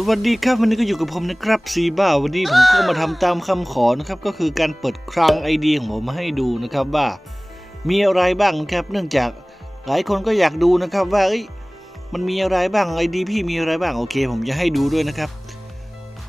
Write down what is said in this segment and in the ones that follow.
สวัสดีครับวันนี้ก็อยู่กับผมนะครับซีบ้าวันนี้ผมก็มาทำตามคำขอนะครับก็คือการเปิดคลังไอเดียของผมมาให้ดูนะครับว่า มีอะไรบ้างนะครับ เนื่องจากหลายคนก็อยากดูนะครับว่าเอ้ยมันมีอะไรบ้างไอดีพี่มีอะไรบ้างโอเค ผมจะให้ดูด้วยนะครับ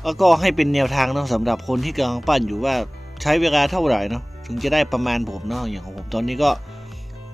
แล้วก็ให้เป็นแนวทางเนาะสำหรับคนที่กำลังปั้นอยู่ว่าใช้เวลาเท่าไหร่เนาะถึงจะได้ประมาณผมเนาะอย่างของผมตอนนี้ก็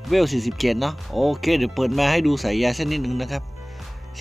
เวล47เนาะโอเค เดี๋ยวเปิดมาให้ดูสายยาเสักนิดนึงนะครับ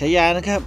สายยานะครับ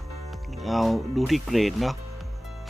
เอาดูที่เกรดเนาะ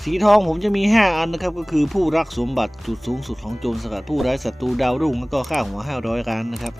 สีทองผมจะมี 5 อันนะครับ ก็คือผู้รักสมบัติจุดสูงสุดของโจรสลัดผู้ร้ายศัตรูดาวรุ่งแล้วก็ค่าหัว 500ล้านนะครับ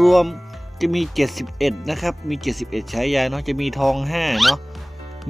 รวมจะมี 71 นะครับ มี 71 ใช้ยาเนาะจะมีทอง 5 เนาะ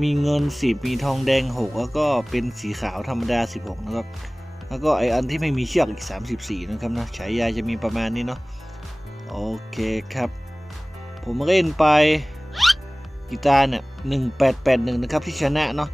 มีเงิน 10 มีทองแดง 6 แล้วก็เป็นสีขาวธรรมดา 16 นะครับ แล้วก็ไออันที่ไม่มีเชือกอีก 34 นะครับนะฉายาจะมีประมาณนี้เนาะโอเคครับ ผมเล่นไป กีตาร์เนี่ยหนึ่งแปดแปดหนึ่งนะครับที่ชนะเนาะ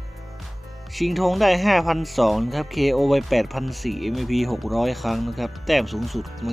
ชิงธงได้ห้าพันสองครับ KO ไว้แปดพันสี่ MVP หกร้อยครั้งนะครับ แต้มสูงสุดมัน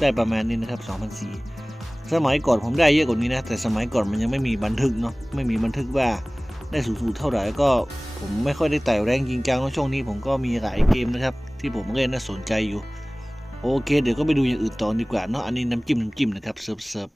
ได้ประมาณนี้นะครับสองพันสี่สมัยก่อนผมได้เยอะกว่านี้นะ แต่สมัยก่อนมันยังไม่มีบันทึกเนาะไม่มีบันทึกว่าได้สูงสุดเท่าไหร่ก็ผมไม่ค่อยได้ไต่แรงจริงจังเนอะช่วงนี้ผมก็มีหลายเกมนะครับ ที่ผมเล่นน่าสนใจอยู่ โอเค เดี๋ยวก็ไปดูอย่างอื่นต่อดีกว่าเนาะอันนี้น้ำจิ้มน้ำจิ้มนะครับเซิร์ฟเซิร์ฟ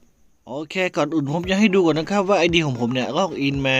โอเคก่อนอื่นผมจะให้ดูก่อนนะครับว่าไอดีของผมเนี่ยล็อกอินมา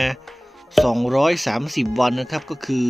230 วันนะครับก็คือ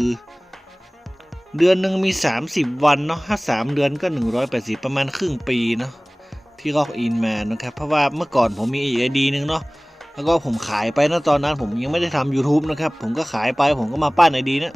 เดือนหนึ่งมี 30 วันเนาะถ้า3 เดือนก็ 180 ประมาณครึ่งปีเนาะที่ล็อกอินมานะครับ เพราะว่าเมื่อก่อนผมมีอีกไอดีนึงเนาะแล้วก็ผมขายไปนะตอนนั้นผมยังไม่ได้ทำ YouTube นะครับ ผมก็ขายไปผมก็มาปั้นไอดีนะ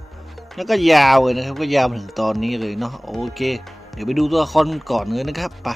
แล้วก็ยาวเลยนะครับ ก็ยาวถึงตอนนี้เลยเนาะโอเค เดี๋ยวไปดูตัวละครก่อนเลยนะครับไป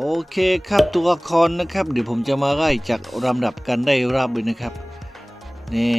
โอเคครับตัวละครนะครับ เดี๋ยวผมจะมาไล่จากลำดับกันได้รับเลยนะครับนี่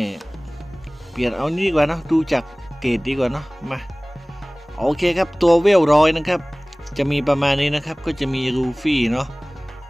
เปลี่ยนเอานี่ดีกว่านะดูจากเกรดดีกว่าเนาะมาโอเคครับตัวเวลร้อยนะครับ จะมีประมาณนี้นะครับก็จะมีลูฟี่เนาะ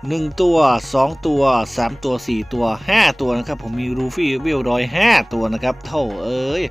หนึ่งตัวสองตัวสามตัวสี่ตัวห้าตัวนะครับ ผมมีลูฟี่เวลร้อยห้าตัวนะครับ เท่าเอ้ย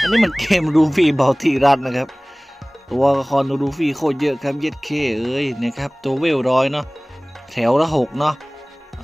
อันนี้มันเกมลูฟี่เบลทีรัตนะครับ ตัวละครลูฟี่โคตรเยอะครับเย็ดเคเอ้ยนะครับตัวเวลร้อยเนาะแถวละหกเนาะ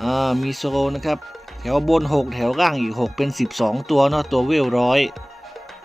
อ่ามีโซโลนะครับแถวบน 6 แถวล่างอีก 6 เป็น 12 ตัวเนาะตัวเวลร้อย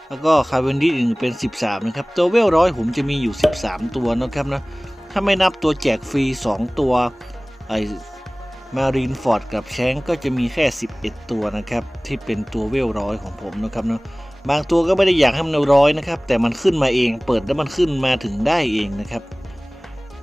แล้วก็คาร์เวนดิสอีกเป็น 13 นะครับ ตัวเวลร้อยผมจะมีอยู่ 13 ตัวนะครับนะถ้าไม่นับตัวแจกฟรี 2 ตัวไอมารีนฟอร์ดกับแชงก็จะมีแค่ 11 ตัวนะครับ ที่เป็นตัวเวลร้อยของผมนะครับเนาะ บางตัวก็ไม่ได้อยากให้มันร้อยนะครับ แต่มันขึ้นมาเอง เปิดแล้วมันขึ้นมาถึงได้เองนะครับ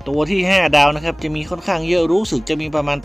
ตัวที่ 5 ดาวนะครับ จะมีค่อนข้างเยอะรู้สึกจะมีประมาณ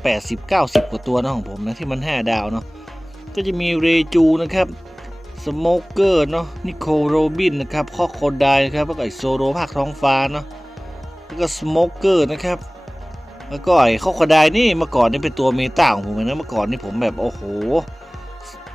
80-90 กว่าตัวนะของผมนะที่มัน 5 ดาวเนาะก็จะมีเรจูนะครับสโมเกอร์เนาะนิโคโรบินนะครับข้อโคไดนะครับแล้วก็ไอโซโรภาคท้องฟ้าเนาะแล้วก็สโมเกอร์นะครับแล้วก็ไอข้อโคไดนี่เมื่อก่อนนี่เป็นตัวเมตาของผมนะเมื่อก่อนนี่ผมแบบโอ้โห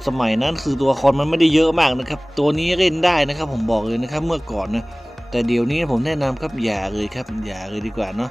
สมัยนั้นคือตัวละครมันไม่ได้เยอะมากนะครับ ตัวนี้เล่นได้นะครับ ผมบอกเลยนะครับเมื่อก่อนนะแต่เดี๋ยวนี้ผมแนะนำครับอย่าเลยครับ อย่าเลยดีกว่าเนาะ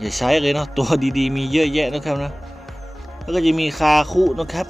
อย่าใช้เลยเนาะตัวดีๆ มีเยอะแยะนะครับนะแล้วก็จะมีคาคุนะครับ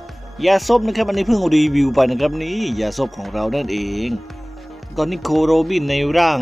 ยาซบนะครับอันนี้เพิ่งรีวิวไปนะครับนี่ยาซบของเรานั่นเองก็นิโคโรบินในร่าง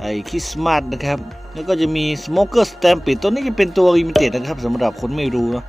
ไอ้คริสต์มาสนะครับแล้วก็จะมีสโมเกอร์สแตมปิดตัวนี้จะเป็นตัวลิมิเต็ดนะครับสำหรับคนไม่รู้เนาะ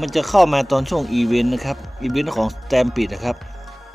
มันจะเข้ามาตอนช่วงอีเวนต์นะครับอีเวนต์ของสแตมปิดนะครับ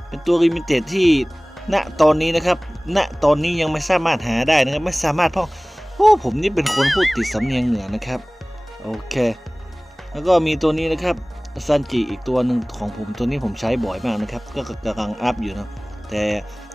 เป็นตัวลิมิเต็ดที่ณตอนนี้นะครับ ณตอนนี้ยังไม่สามารถหาได้นะครับ ไม่สามารถเพราะโอ้ผมนี่เป็นคนพูดติดสำเนียงเหนือนะครับ โอเค แล้วก็มีตัวนี้นะครับซันจิอีกตัวหนึ่งของผมตัวนี้ผมใช้บ่อยมากนะครับ ก็กำลังอัพอยู่นะแต่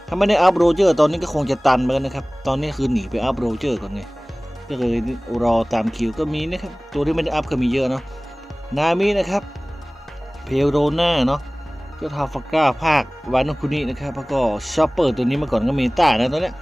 ถ้าไม่ได้อัพโรเจอร์ตอนนี้ก็คงจะตันไปแล้วนะครับ ตอนนี้คือหนีไปอัพโรเจอร์ก่อนไงก็เลยรอตามคิวก็มีนะครับ ตัวที่ไม่ได้อัพก็มีเยอะเนาะ นามินะครับ เพโรนาเนาะเจ้าทาฟาก้าภาควานคุนินะครับแล้วก็ชอปเปอร์ตัวนี้เมื่อก่อนก็เมตานะตัวเนี้ย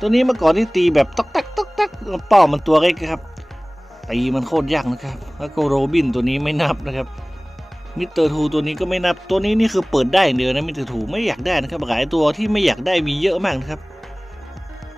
ตัวนี้เมื่อก่อนที่ตีแบบตอกตักตอกตักเป้ามันตัวเล็กครับตีมันโคตรยากนะครับ แล้วก็โรบินตัวนี้ไม่นับนะครับมิสเตอร์ทูตัวนี้ก็ไม่นับตัวนี้นี่คือเปิดได้อย่างเดียวนะมิสเตอร์ทูไม่อยากได้นะครับหลายตัวที่ไม่อยากได้มีเยอะมากนะครับ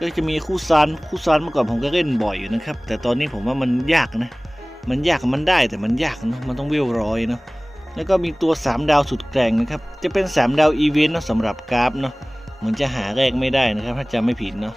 ก็จะมีคู่ซานคู่ซานเมื่อก่อนผมก็เล่นบ่อยอยู่นะครับ แต่ตอนนี้ผมว่ามันยากนะ มันยากมันได้แต่มันยากเนาะมันต้องเวลร้อยเนาะแล้วก็มีตัว 3 ดาวสุดแกร่งนะครับจะเป็น 3 ดาวอีเวนต์เนาะสำหรับกราฟเนาะเหมือนจะหาแรกไม่ได้นะครับ ถ้าจำไม่ผิดเนาะ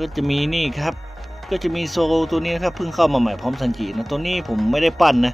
ก็จะมีนี่ครับ ก็จะมีโซโลตัวนี้นะครับเพิ่งเข้ามาใหม่พร้อมซันจินะตัวนี้ผมไม่ได้ปั้นนะ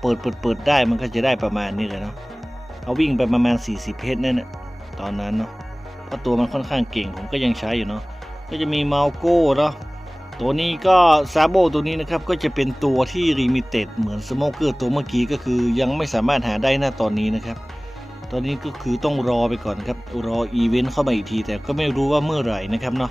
เปิดเปิดเปิดได้มันก็จะได้ประมาณนี้เลยเนาะเอาวิ่งไปประมาณ 40 เพชรนั่นแหละตอนนั้นเนาะเพราะตัวมันค่อนข้างเก่งผมก็ยังใช้อยู่เนาะก็จะมีมาโก้เนาะ ตัวนี้ก็ซาโบตัวนี้นะครับก็จะเป็นตัวที่รีมิเต็ดเหมือนสโมเกอร์ตัวเมื่อกี้ก็คือยังไม่สามารถหาได้หน้าตอนนี้นะครับ ตอนนี้ก็คือต้องรอไปก่อนครับรออีเวนต์เข้ามาอีกที แต่ก็ไม่รู้ว่าเมื่อไหร่นะครับเนาะ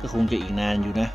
ก็คงจะอีกนานอยู่นะ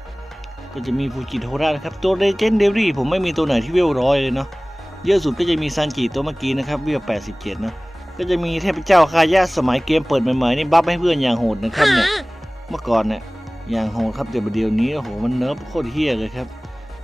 ก็จะมีฟูจิโทระนะครับตัวเ e เจนเดรี่ผมไม่มีตัวไหนที่เวลร้อยเลยเนาะเยอะสุดก็จะมีซันจิตัวเมื่อกี้นะครับเวล87เนาะก็จะมีเทพเจ้าคายะสมัยเกมเปิดใหม่ๆนี่บัฟให้เพื่อนอย่างโหดนะครับเนี่ยเมื่อก่อนเนี่ย อย่างโหดครับแต่ประเดี๋ยวนี้โอ้โหมันเนิร์ฟโคตรเฮี้ยเลยครับ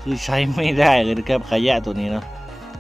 คือใช้ไม่ได้เลยนะครับคายะตัวนี้เนาะ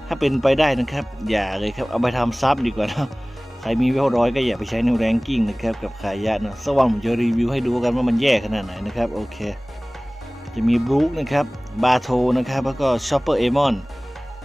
ถ้าเป็นไปได้นะครับ อย่าเลยครับเอาไปทำซับดีกว่าเนอะใครมีเวลร้อยก็อย่าไปใช้ในแรงกิ้งนะครับกับคายะเนาะสกว่างผมจะรีวิวให้ดูกันว่ามันแย่ขนาดไหนนะครับโอเค จะมีบรูคนะครับบาโทนะครับแล้วก็ชอปเปอร์เอมอน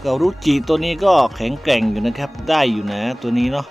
ก็รุจิตัวนี้ก็แข็งแกร่งอยู่นะครับ ได้อยู่นะตัวนี้เนาะ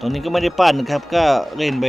ตัวนี้ก็ไม่ได้ปั้นนะครับ ก็เล่นไป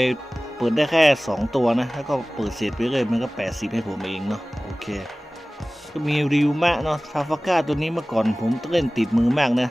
เปิดได้แค่ 2 ตัวนะ แล้วก็เปิดเสร็จไปเลยมันก็ 80 ให้ผมเองเนาะ โอเค ก็มีริวมะเนาะทาฟาก้าตัวนี้เมื่อก่อนผมเล่นติดมือมากนะ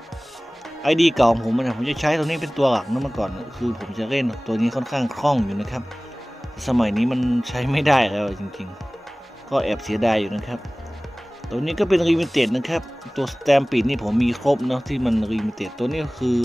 ไอดีเก่าของผมนะผมจะใช้ตัวนี้เป็นตัวหลักนะเมื่อก่อน คือผมจะเล่นตัวนี้ค่อนข้างคล่องอยู่นะครับ สมัยนี้มันใช้ไม่ได้แล้วจริงๆ ก็แอบเสียดายอยู่นะครับ ตัวนี้ก็เป็นรีมิเต็ดนะครับ ตัวสแตมปิดนี่ผมมีครบเนาะที่มันรีมิเต็ดตัวนี้ก็คือ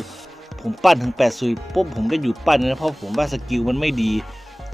ผมปั้นถึง8ซุยปุ๊บผมก็หยุดปั้นนะเพราะผมว่าสกิลมันไม่ดี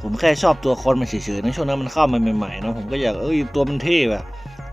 ผมแค่ชอบตัวคอนมันเฉยๆในช่วงนั้นมันเข้ามาใหม่ๆเนาะผมก็อยากเอ้ยตัวมันเท่อะ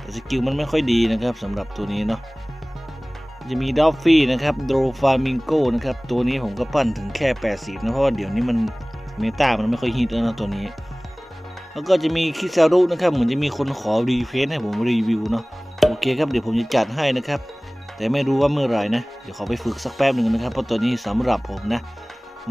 แต่สกิลมันไม่ค่อยดีนะครับสำหรับตัวนี้เนาะจะมีดอฟฟี่นะครับโดฟามิงโกนะครับตัวนี้ผมก็ปั้นถึงแค่ 80 นะเพราะว่าเดี๋ยวนี้มันเมตามันไม่ค่อยฮิตแล้วนะตัวนี้ แล้วก็จะมีคิซารุนะครับเหมือนจะมีคนขอรีเฟซให้ผมรีวิวเนาะโอเคครับเดี๋ยวผมจะจัดให้นะครับ แต่ไม่รู้ว่าเมื่อไหร่นะ เดี๋ยวขอไปฝึกสักแป๊บหนึ่งนะครับ เพราะตัวนี้สำหรับผมนะ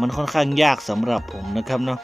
มันค่อนข้างยากสำหรับผมนะครับเนาะ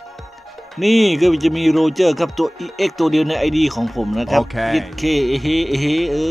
นี่ก็จะมีโรเจอร์ครับตัว EX ตัวเดียวใน ID ของผมนะครับโอเคยิดเคเอเฮเอเฮเอ้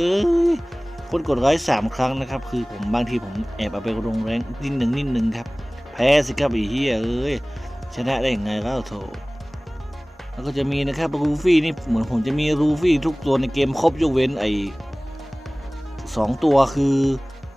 ยคนกดไลค์สามครั้งนะครับ คือผมบางทีผมแอบเอาไปลงแรงนิดหนึ่งนิดหนึ่งครับ แพ้สิครับไอ้เฮียเอ้ยชนะได้ยังไงแล้วโถแล้วก็จะมีนะครับรูฟี่นี่เหมือนผมจะมีรูฟี่ทุกตัวในเกมครบยกเว้นไอ้ สองตัวคือ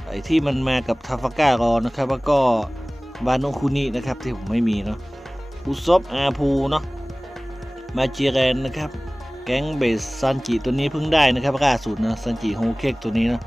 ไอ้ที่มันมากับทาฟาก้ารอนะครับ แล้วก็บานโนคุนินะครับที่ผมไม่มีเนาะอุซบอาพูเนาะมาเจเรนนะครับ แก๊งเบสซันจิตัวนี้เพิ่งได้นะครับล่าสุดนะซันจิโฮเคกตัวนี้นะ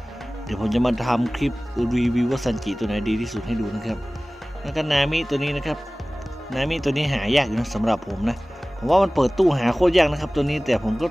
เดี๋ยวผมจะมาทำคลิปรีวิวว่าซันจิตัวไหนดีที่สุดให้ดูนะครับ แล้วก็นามิตัวนี้นะครับ นามิตัวนี้หายากอยู่นะสำหรับผมนะผมว่ามันเปิดตู้หาโคตรยากนะครับ ตัวนี้แต่ผมก็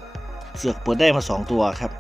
เสือกเปิดได้มา 2 ตัวครับ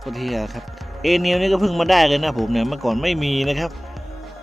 โคตรเทียครับ เอเนียนี่ก็เพิ่งมาได้เลยนะผมเนี่ยเมื่อก่อนไม่มีนะครับ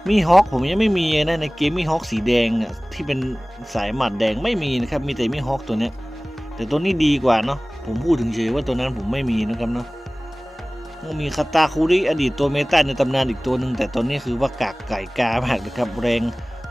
มีฮอคผมยังไม่มีนะในเกมมีฮอคสีแดงเนี่ยที่เป็นสายหมัดแดงไม่มีนะครับมีแต่มีฮอคตัวเนี้ยแต่ตัวนี้ดีกว่าเนาะผมพูดถึงเฉยว่าตัวนั้นผมไม่มีนะครับเนาะก็มีคาตาคุริอดีตตัวเมตาในตำนานอีกตัวหนึ่งแต่ตอนนี้คือว่ากากไก่กามากนะครับแรง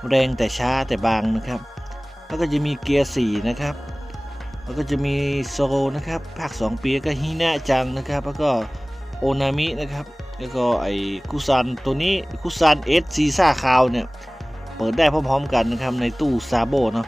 แรงแต่ช้าแต่บางนะครับ แล้วก็จะมีเกียร์สี่นะครับ แล้วก็จะมีโซโลนะครับภาค 2 ปีก็ฮินาจังนะครับ แล้วก็ โอนามินะครับ แล้วก็ไอ้คุซันตัวนี้คุซันเอสซีซ่าคาวเนี่ย เปิดได้พร้อมๆกันนะครับ ในตู้ซาโบเนาะ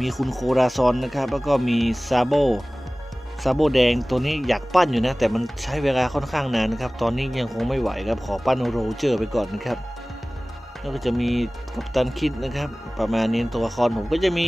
มีคุณโคราซอนนะครับ แล้วก็มีซาโบซาโบแดงตัวนี้อยากปั้นอยู่นะ แต่มันใช้เวลาค่อนข้างนานนะครับ ตอนนี้ยังคงไม่ไหวครับ ขอปั้นโรเจอร์ไปก่อนนะครับ แล้วก็จะมีกัปตันคิดนะครับ ประมาณนี้ตัวละครผมก็จะมี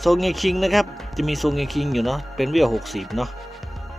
โซงเงคิงนะครับ จะมีโซงเงคิงอยู่เนาะ เป็นเวลหกสิบเนาะ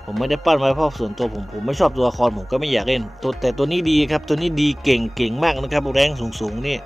ผมไม่ได้ปั้นไว้เพราะส่วนตัวผมผมไม่ชอบตัวละครผมก็ไม่อยากเล่น ตัวแต่ตัวนี้ดีครับ ตัวนี้ดีเก่งเก่งมากนะครับแรงสูงสูงๆนี่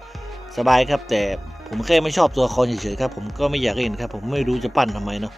สบายครับ แต่ผมแค่ไม่ชอบตัวละครเฉยๆครับ ผมก็ไม่อยากเล่นครับ ผมไม่รู้จะปั้นทำไมเนาะ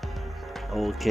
โอเค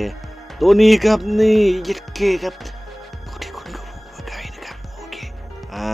ตัวนี้ครับนี่ยัดเคครับคนที่คุณก็รู้ว่าใครนะครับโอเคอ่า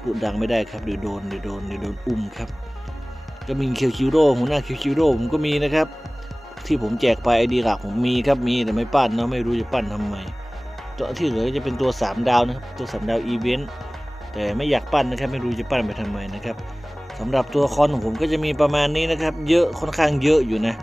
พูดดังไม่ได้ครับเดี๋ยวโดนเดี๋ยวโดนเดี๋ยวโดนอุ้มครับก็มีเคียวคิวโร่หัวหน้าเคียวคิวโร่ผมก็มีนะครับ ที่ผมแจกไปไอดีหลักผมมีครับมีแต่ไม่ปั้นเนาะไม่รู้จะปั้นทำไมตัวที่เหลือจะเป็นตัว 3 ดาวนะครับตัว 3 ดาวอีเวนต์แต่ไม่อยากปั้นนะครับไม่รู้จะปั้นไปทำไมนะครับสำหรับตัวคอนของผมก็จะมีประมาณนี้นะครับ เยอะค่อนข้างเยอะอยู่นะ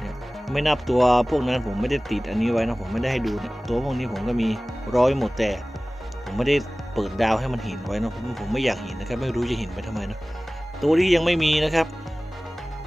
เนี่ยไม่นับตัวพวกนั้นผมไม่ได้ติดอันนี้ไว้นะผมไม่ได้ให้ดูนะตัวพวกนี้ผมก็มีร้อยหมดแต่ ผมไม่ได้เปิดดาวให้มันเห็นไว้นะผมผมไม่อยากเห็นนะครับ ไม่รู้จะเห็นไปทำไมนะตัวที่ยังไม่มีนะครับ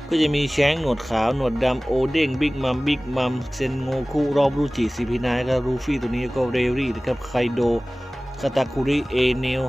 ก็จะมีแชงหนวดขาว หนวดดำโอเด้งบิ๊กมัมบิ๊กมัมเซนโงคุรอบรูจิซีพีนายก็รูฟี่ตัวนี้ก็เรรี่นะครับไคโดคาตาคุริเอเนล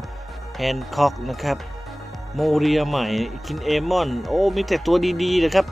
แฮนคอกนะครับโมเรียใหม่คินเอมอนโอ้มีแต่ตัวดีๆนะครับ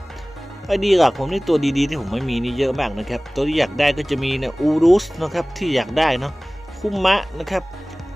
ไอดีหลักผมนี่ตัวดีๆที่ผมไม่มีนี่เยอะมากนะครับ ตัวที่อยากได้ก็จะมีเนี่ยอูรุสนะครับที่อยากได้เนาะคุมะนะครับ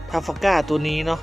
ทาฟาก้าตัวนี้เนาะ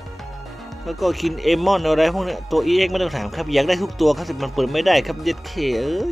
แล้วก็คินเอมอนอะไรพวกนี้ตัว EX ไม่ต้องถามครับอยากได้ทุกตัวครับแต่มันเปิดไม่ได้ครับเย็ดเคเอ้ย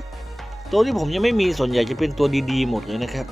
ตัวที่ผมยังไม่มีส่วนใหญ่จะเป็นตัวดีๆหมดเลยนะครับ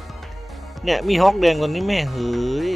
เนี่ยมีฮอกแดงตัวนี้แม่เฮ้ย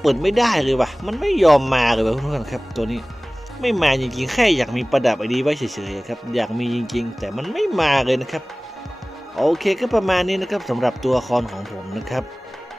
เปิดไม่ได้เลยว่ะ มันไม่ยอมมาเลยว่ะเพื่อนครับ ตัวนี้ไม่มาจริงๆ แค่อยากมีประดับไอดีไว้เฉยๆครับอยากมีจริง ๆ แต่มันไม่มาเลยนะครับ โอเคก็ประมาณนี้นะครับสำหรับตัวละครของผมนะครับ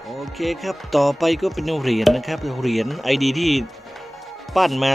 โอเคครับต่อไปก็เป็นเหรียญนะครับเหรียญ ID ที่ ปั้นมา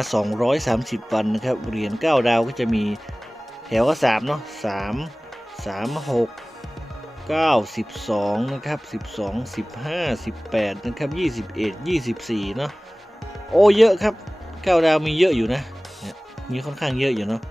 230 วันนะครับ เหรียญ9ดาวก็จะมีแถวก็3เนาะ3 3 6 9 12นะครับ12 15 18นะครับ21 24เนาะโอ้เยอะครับ 9 ดาวมีเยอะอยู่นะเนี่ยมีค่อนข้างเยอะอยู่เนาะ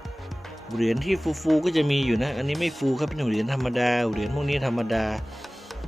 เหรียญที่ฟูๆก็จะมีอยู่นะ อันนี้ไม่ฟูครับเป็นเหรียญธรรมดา เหรียญพวกนี้ธรรมดา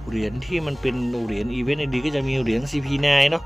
เหรียญที่มันเป็นเหรียญอีเวนต์ดีก็จะมีเหรียญ CP9 เนาะ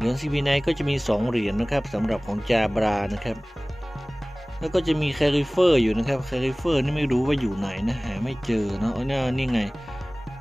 เหรียญ CP9 ก็จะมี 2 เหรียญนะครับสำหรับของจาบรานะครับ แล้วก็จะมีแคริเฟอร์อยู่นะครับแคริเฟอร์นี่ไม่รู้ว่าอยู่ไหนนะหาไม่เจอเนาะอ๋อเนี่นี่ไง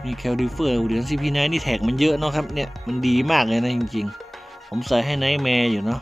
มีแคริเฟอร์เหรียญ CP9 นี่แท็กมันเยอะเนาะครับเนี่ยมันดีมากเลยนะจริงๆ ผมใส่ให้ไนท์แมร์อยู่เนาะ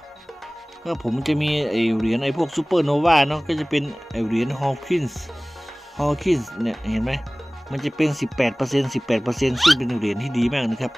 ก็ผมจะมีไอเหรียญไอพวกซูเปอร์โนวาเนาะก็จะเป็นไอเหรียญฮอว์คินส์ฮอว์คินส์เนี่ยเห็นไหม มันจะเป็น 18% 18%ซึ่งเป็นเหรียญที่ดีมากนะครับ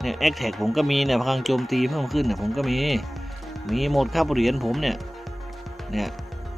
เนี่ยแอคแท็กผมก็มีเนี่ยพลังโจมตีเพิ่มขึ้นเนี่ยผมก็มี มีหมดครับเหรียญผมเนี่ยเนี่ย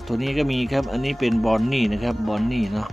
ตัวนี้ก็มีครับอันนี้เป็นบอนนี่นะครับบอนนี่เนาะ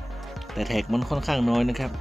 แต่แท็กมันค่อนข้างน้อยนะครับ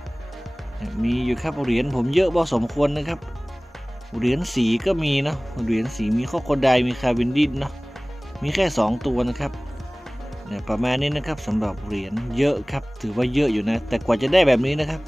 เนี่ยมีอยู่ครับเหรียญผมเยอะพอสมควรนะครับเหรียญสีก็มีเนาะเหรียญสีมีข้อโคไดมีคาวินดินเนาะมีแค่ 2 ตัวนะครับ เนี่ยประมาณนี้นะครับสำหรับเหรียญเยอะครับ ถือว่าเยอะอยู่นะ แต่กว่าจะได้แบบนี้นะครับ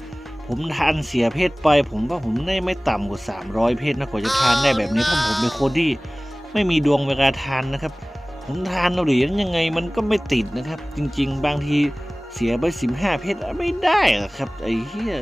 ผมทานเสียเพศไป ผมว่าผมได้ไม่ต่ำกว่า 300 เพศนะกว่าจะทานได้แบบนี้เพราะผมเป็นคนที่ไม่มีดวงเวลาทานนะครับ ผมทานเหรียญยังไงมันก็ไม่ติดนะครับ จริง ๆ บางทีเสียไป 15 เพชรไม่ได้อครับไอ้เหี้ย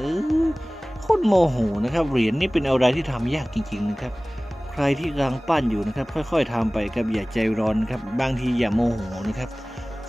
โคตรโมโหนะครับเหรียญนี่เป็นอะไรที่ทำยากจริง ๆ นะครับใครที่กำลังปั้นอยู่นะครับ ค่อย ๆทำไปครับอย่าใจร้อนครับบางทีอย่าโมโหนะครับ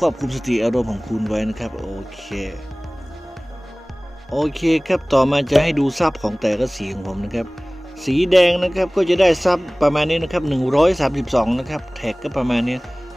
ควบคุมสติอารมณ์ของคุณไว้นะครับโอเคโอเคครับต่อมาจะให้ดูซับของแต่ละสีของผมนะครับ สีแดงนะครับก็จะได้ซับประมาณนี้นะครับ132 นะครับแท็กก็ประมาณนี้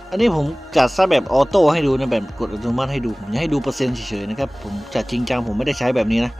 อันนี้ผมจัดซับแบบออโต้ให้ดูนะแบบกดอัตโนมัติให้ดูผมจะให้ดูเปอร์เซ็นต์เฉยๆนะครับผมจัดจริงจังผมไม่ได้ใช้แบบนี้นะ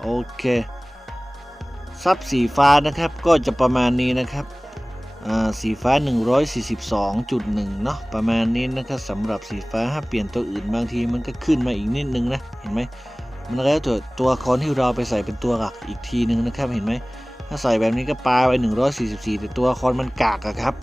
โอเคซับสีฟ้านะครับก็จะประมาณนี้นะครับ สีฟ้า 142.1 เนาะประมาณนี้นะครับสำหรับสีฟ้าถ้าเปลี่ยนตัวอื่นบางทีมันก็ขึ้นมาอีกนิดนึงนะ เห็นไหมมันแล้วแต่ตัวคอนที่เราไปใส่เป็นตัวหลักอีกทีนึงนะครับเห็นไหมถ้าใส่แบบนี้ก็ปาไป 144 แต่ตัวละครมันกากอะครับ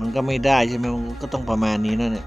มันก็ไม่ได้ใช่ไหมมันก็ต้องประมาณนี้นะเนี่ย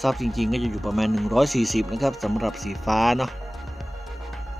ซับจริงๆ ก็จะอยู่ประมาณ 140 นะครับสำหรับสีฟ้าเนาะ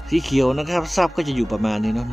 สีเขียวนะครับซับก็จะอยู่ประมาณนี้เนาะ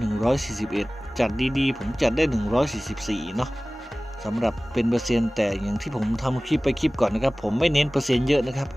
141 จัดดีๆ ผมจัดได้ 144 เนาะ สำหรับเป็นเปอร์เซ็นต์แต่อย่างที่ผมทำคลิปไปคลิปก่อนนะครับ ผมไม่เน้นเปอร์เซ็นต์เยอะนะครับ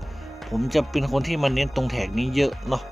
ผมจะเป็นคนที่มันเน้นตรงแท็กนี้เยอะเนาะ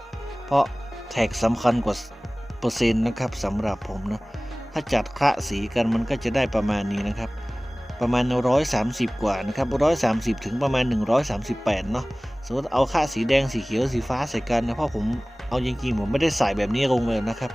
เพราะแท็กสำคัญกว่าเปอร์เซ็นต์นะครับสำหรับผมนะถ้าจัดคละสีกันมันก็จะได้ประมาณนี้นะครับ ประมาณ 130 กว่านะครับ130 ถึงประมาณ 138 เนาะสมมติเอาค่าสีแดงสีเขียวสีฟ้าใส่กันนะเพราะผม เอาจริงๆผมไม่ได้ใส่แบบนี้ลงเลยนะครับ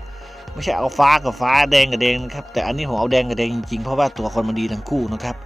ไม่ใช่เอาฟ้ากับฟ้าแดงกับแดงนะครับ แต่อันนี้ผมเอาแดงกับแดงจริงๆเพราะว่าตัวคนมันดีทั้งคู่นะครับ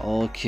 โอเค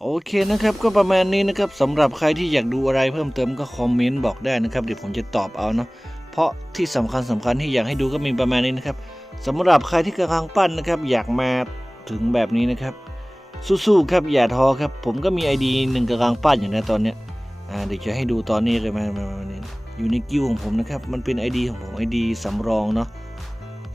โอเคนะครับก็ประมาณนี้นะครับสำหรับใครที่อยากดูอะไรเพิ่มเติมก็คอมเมนต์บอกได้นะครับเดี๋ยวผมจะตอบเอาเนาะเพราะที่สำคัญสำคัญที่อยากให้ดูก็มีประมาณนี้นะครับสำหรับใครที่กำลังปั้นนะครับ อยากมาถึงแบบนี้นะครับสู้ๆครับอย่าท้อครับ ผมก็มีไอดีหนึ่งกำลังปั้นอยู่นะตอนเนี้ยอ่าเดี๋ยวจะให้ดูตอนนี้เลยมามามามานี่ อยู่ในกิ้วของผมนะครับ มันเป็น ID ของผม ID สำรองเนาะ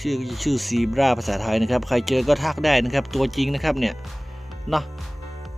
ชื่อชื่อซีบราภาษาไทยนะครับ ใครเจอก็ทักได้นะครับ ตัวจริงนะครับเนี่ยเนาะ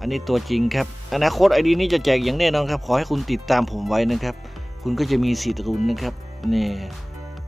อันนี้ตัวจริงครับ อนาคต ID นี้จะแจกอย่างแน่นอนครับ ขอให้คุณติดตามผมไว้นะครับ คุณก็จะมีสิทธิ์รุนนะครับเนี่ย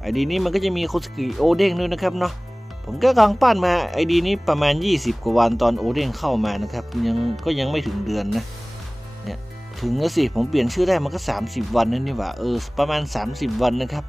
ID นี้มันก็จะมีโคสกิโอเด้งด้วยนะครับเนาะผมก็กำลังปั้นมา ID นี้ประมาณ 20 กว่าวันตอนโอเด้งเข้ามานะครับยังก็ยังไม่ถึงเดือนนะ ถึงแล้วสิ ผมเปลี่ยนชื่อได้มันก็ 30 วันนั่นนี่หว่าเออประมาณ 30 วันนะครับ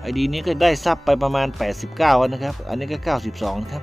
ไอดีนี้ก็ได้ซับไปประมาณ 89 วันนะครับ อันนี้ก็ 92นะครับ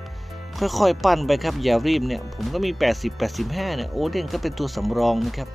ค่อยๆ ปั้นไปครับอย่ารีบเนี่ย ผมก็มี 80 85 เนี่ย โอเด้งก็เป็นตัวสำรองนะครับ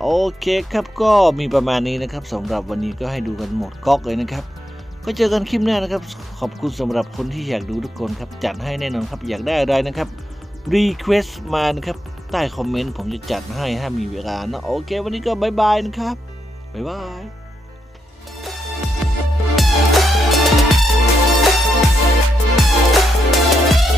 โอเคครับก็มีประมาณนี้นะครับสำหรับวันนี้ก็ให้ดูกันหมดก๊อกเลยนะครับ ก็เจอกันคลิปหน้านะครับ ขอบคุณสำหรับคนที่อยากดูทุกคนครับ จัดให้แน่นอนครับอยากได้อะไรนะครับรีเควสต์มานะครับ ใต้คอมเมนต์ผมจะจัดให้ถ้ามีเวลานะโอเค วันนี้ก็บายบายนะครับบายบาย